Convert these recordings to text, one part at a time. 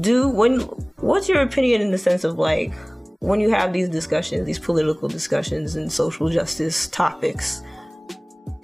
do when what's your opinion in the sense of like when you have these discussions, these political discussions and social justice topics,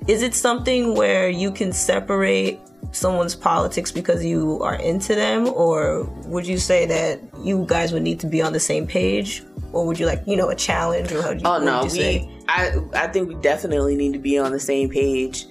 is it something where you can separate someone's politics because you are into them? Or would you say that you guys would need to be on the same page? Or would you like you know a challenge or how do you, oh no you we, say? I, I think we definitely need to be on the same page.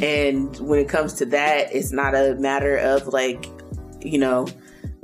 And when it comes to that it's not a matter of like you know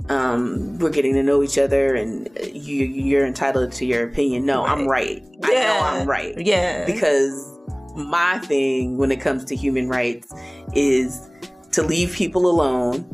um, we're getting to know each other and you, you're entitled to your opinion. No Right. i'm right. Yeah. i know i'm right. Yeah. Because my thing when it comes to human rights is to leave people alone,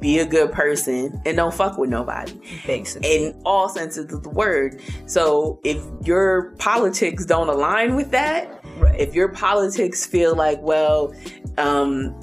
be a good person, and don't fuck with nobody. Basically. In all senses of the word. So if your politics don't align with that, right. if your politics feel like, well, um,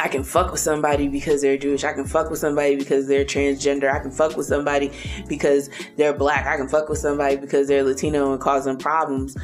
I can fuck with somebody because they're Jewish. I can fuck with somebody because they're transgender. I can fuck with somebody because they're black. I can fuck with somebody because they're Latino and causing problems.